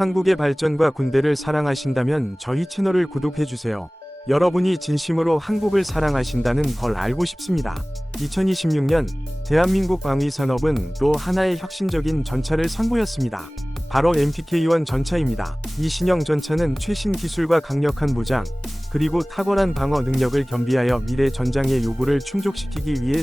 한국의 발전과 군대를 사랑하신다면 저희 채널을 구독해주세요. 여러분이 진심으로 한국을 사랑하신다는 걸 알고 싶습니다. 2026년 대한민국 방위산업은 또 하나의 혁신적인 전차를 선보였습니다. 바로 MPK-1 전차입니다. 이 신형 전차는 최신 기술과 강력한 무장, 그리고 탁월한 방어 능력을 겸비하여 미래 전장의 요구를 충족시키기 위해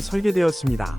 설계되었습니다.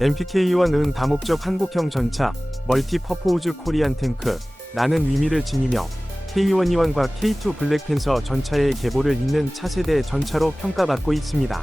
MPK-1은 다목적 한국형 전차, 멀티 퍼포즈 코리안 탱크, 라는 의미를 지니며 K1E1과 K2 블랙팬서 전차의 계보를 잇는 차세대 전차로 평가받고 있습니다.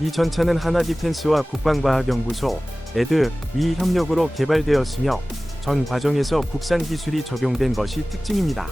이 전차는 하나 디펜스와 국방과학연구소, 에드, 위 협력으로 개발되었으며 전 과정에서 국산 기술이 적용된 것이 특징입니다.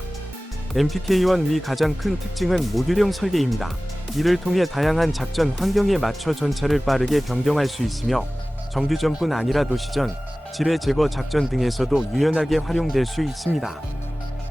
MPK-1 위 가장 큰 특징은 모듈형 설계입니다. 이를 통해 다양한 작전 환경에 맞춰 전차를 빠르게 변경할 수 있으며 정규전뿐 아니라 도시전, 지뢰 제거 작전 등에서도 유연하게 활용될 수 있습니다.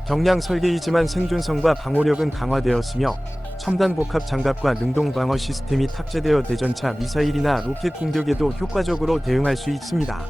경량 설계이지만 생존성과 방호력은 강화되었으며 첨단 복합 장갑과 능동 방어 시스템이 탑재되어 대전차 미사일이나 로켓 공격에도 효과적으로 대응할 수 있습니다.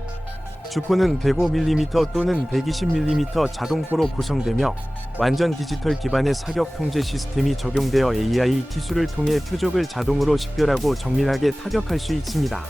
주포는 105mm 또는 120mm 자동포로 구성되며 완전 디지털 기반의 사격 통제 시스템이 적용되어 AI 기술을 통해 표적을 자동으로 식별하고 정밀하게 타격할 수 있습니다.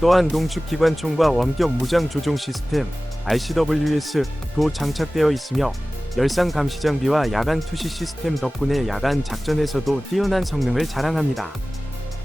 또한 농축 기관총과 원격 무장 조종 시스템 RCWS도 장착되어 있으며 열상 감시 장비와 야간 투시 시스템 덕분에 야간 작전에서도 뛰어난 성능을 자랑합니다.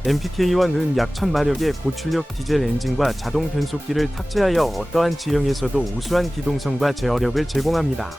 MPK-1은 약 1000마력의 고출력 디젤 엔진과 자동 변속기를 탑재하여 어떠한 지형에서도 우수한 기동성과 제어력을 제공합니다.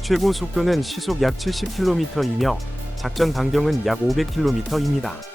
최고 속도는 시속 약 70km이며 작전 반경은 약 500km입니다.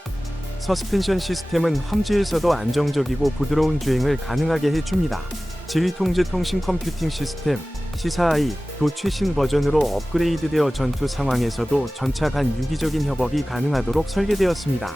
서스펜션 시스템은 험지에서도 안정적이고 부드러운 주행을 가능하게 해줍니다. 지휘 통제 통신 컴퓨팅 시스템 C4i도 최신 버전으로 업그레이드되어 전투 상황에서도 전차 간 유기적인 협업이 가능하도록 설계되었습니다.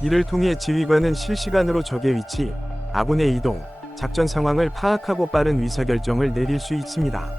이를 통해 지휘관은 실시간으로 적의 위치, 아군의 이동, 작전 상황을 파악하고 빠른 의사결정을 내릴 수 있습니다.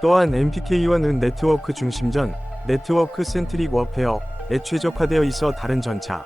또한 MPK-1은 네트워크 중심전, 네트워크 센트릭 워페어에 최적화되어 있어 다른 전차,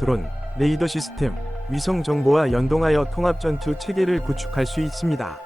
드론, 레이더 시스템, 위성 정보와 연동하여 통합 전투 체계를 구축할 수 있습니다.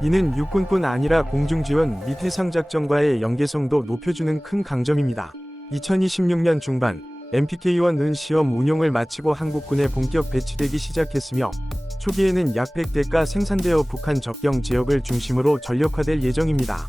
이는 육군뿐 아니라 공중 지원 및 해상 작전과의 연계성도 높여주는 큰 강점입니다. 2026년 중반 MPK-1은 시험 운용을 마치고 한국군에 본격 배치되기 시작했으며 초기에는 약 100대가 생산되어 북한 접경 지역을 중심으로 전력화될 예정입니다.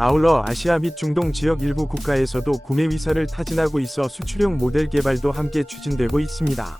아울러 아시아 및 중동 지역 일부 국가에서도 구매 위사를 타진하고 있어 수출용 모델 개발도 함께 추진되고 있습니다.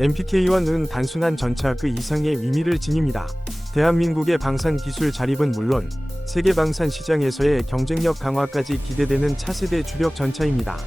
MPK-1은 단순한 전차 그 이상의 의미를 지닙니다. 대한민국의 방산 기술 자립은 물론 세계 방산 시장에서의 경쟁력 강화까지 기대되는 차세대 주력 전차입니다.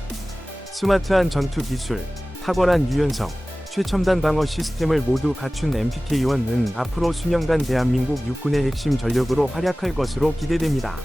스마트한 전투 기술, 탁월한 유연성, 최첨단 방어 시스템을 모두 갖춘 MPK-1은 앞으로 수년간 대한민국 육군의 핵심 전력으로 활약할 것으로 기대됩니다.